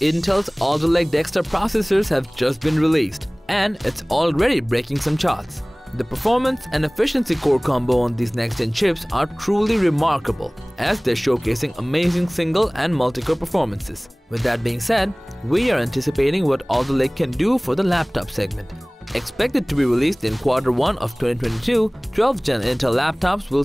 Intel's Alder Lake desktop processors have just been released, and it's already breaking some charts. The performance and efficiency core combo on these next-gen chips are truly remarkable, as they're showcasing amazing single and multi-core performances. With that being said, we are anticipating what Alder Lake can do for the laptop segment. Expected to be released in quarter 1 of 2022, 12th gen Intel laptops will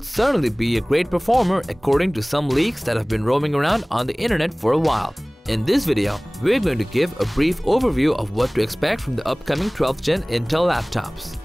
certainly be a great performer according to some leaks that have been roaming around on the internet for a while. In this video, we're going to give a brief overview of what to expect from the upcoming 12th gen Intel laptops.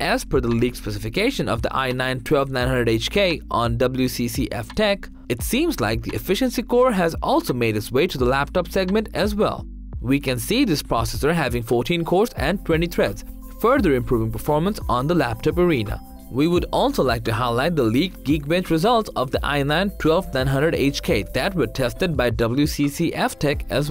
As per the leaked specification of the i9-12900HK on WCCF Tech, it seems like the efficiency core has also made its way to the laptop segment as well. We can see this processor having 14 cores and 20 threads, further improving performance on the laptop arena. We would also like to highlight the leaked Geekbench results of the i9-12900HK that were tested by WCCF Tech as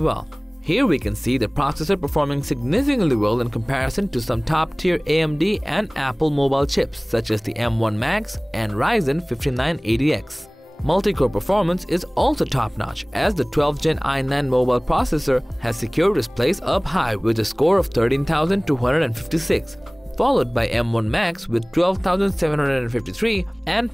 well. Here we can see the processor performing significantly well in comparison to some top-tier AMD and Apple mobile chips such as the M1 Max and Ryzen 5980X. Multi-core performance is also top-notch as the 12th Gen i9 mobile processor has secured its place up high with a score of 13,256, followed by M1 Max with 12,753 and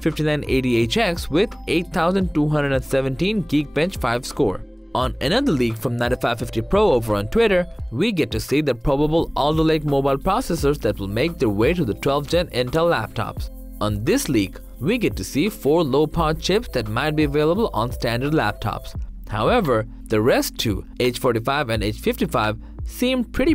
5980HX with 8,217 Geekbench 5 score. On another leak from 9550 Pro over on Twitter, we get to see the probable Alder Lake mobile processors that will make their way to the 12th gen Intel laptops. On this leak, we get to see 4 low-power chips that might be available on standard laptops. However, the rest two, H45 and H55, seem pretty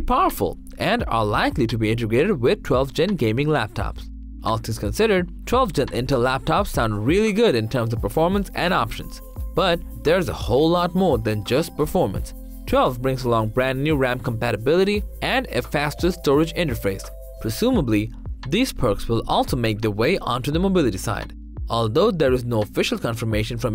powerful and are likely to be integrated with 12th gen gaming laptops. All things considered, 12th gen Intel laptops sound really good in terms of performance and options. But there's a whole lot more than just performance. 12 brings along brand new RAM compatibility and a faster storage interface. Presumably, these perks will also make their way onto the mobility side. Although there is no official confirmation from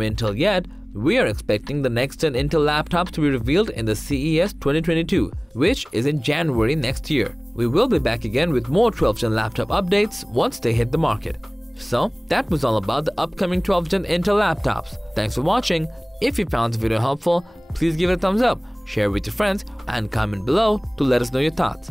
Intel yet, we are expecting the next-gen Intel laptops to be revealed in the CES 2022, which is in January next year. We will be back again with more 12-gen laptop updates once they hit the market. So that was all about the upcoming 12th gen Intel laptops. Thanks for watching. If you found the video helpful, please give it a thumbs up, share it with your friends, and comment below to let us know your thoughts.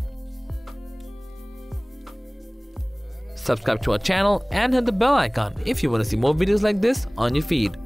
Subscribe to our channel and hit the bell icon if you want to see more videos like this on your feed.